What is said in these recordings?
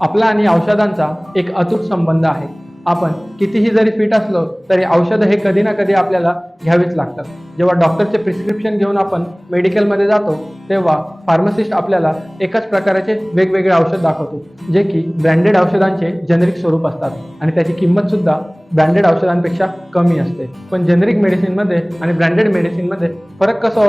आपला आणि औषधांचा एक अचूक संबंध आहे. आपण कितीही जरी फिट असलो तरी औषधं हे कधी ना कधी आपल्याला घ्यावीच लागतात. जेव्हा डॉक्टरचे प्रिस्क्रिप्शन घेऊन आपण मेडिकलमध्ये जातो तेव्हा फार्मसिस्ट आपल्याला एकाच प्रकाराचे वेगवेगळे औषध दाखवतो जे की ब्रँडेड औषधांचे जेनेरिक स्वरूप असतात. आणि त्याची किंमत सुद्धा ब्रँडेड औषधांपेक्षा कमी असते. पण जेनेरिक मेडिसिनमध्ये आणि ब्रँडेड मेडिसिनमध्ये फरक कसा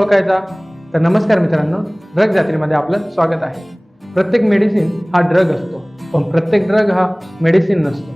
ओळखायचा? तर नमस्कार मित्रांनो ड्रग जात्रेमध्ये आपलं स्वागत आहे. प्रत्येक मेडिसिन हा ड्रग असतो. पण प्रत्येक ड्रग हा मेडिसिन नसतो.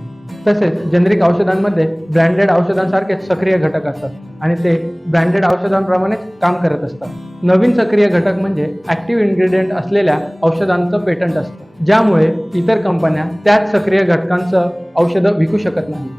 तसेच जेनरिक औषधांमध्ये ब्रँडेड औषधांसारखेच सक्रिय घटक असतात आणि ते ब्रँडेड औषधांप्रमाणेच काम करत असतात. नवीन सक्रिय घटक म्हणजे ऍक्टिव्ह इन्ग्रेडियंट असलेल्या औषधांचं पेटंट असतं. ज्यामुळे इतर कंपन्या त्याच सक्रिय घटकांचं औषधं विकू शकत नाही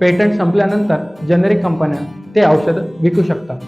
पेटंट संपल्यानंतर जेनेरिक कंपन्या ते औषधं विकू शकतात.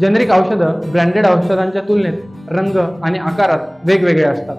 जेनेरिक औषधं ब्रँडेड औषधांच्या तुलनेत रंग आणि आकारात वेगवेगळे असतात.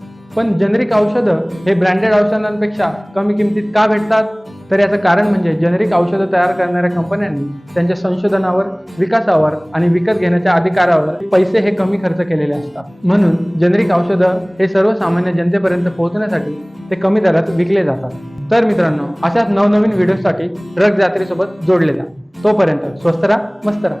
पण जेनेरिक औषधं हे ब्रँडेड औषधांपेक्षा कमी किमतीत का भेटतात? तर याचं कारण म्हणजे जेनेरिक औषधं तयार करणाऱ्या कंपन्यांनी त्यांच्या संशोधनावर विकासावर आणि विकत घेण्याच्या अधिकारावर पैसे हे कमी खर्च केलेले असतात. म्हणून जेनेरिक औषधं हे सर्वसामान्य जनतेपर्यंत पोहोचण्यासाठी ते कमी दरात विकले जातात. तर मित्रांनो अशाच नवनवीन व्हिडिओसाठी ड्रग जात्रेसोबत जोडले जा. तोपर्यंत स्वस्त राहा मस्त राहा.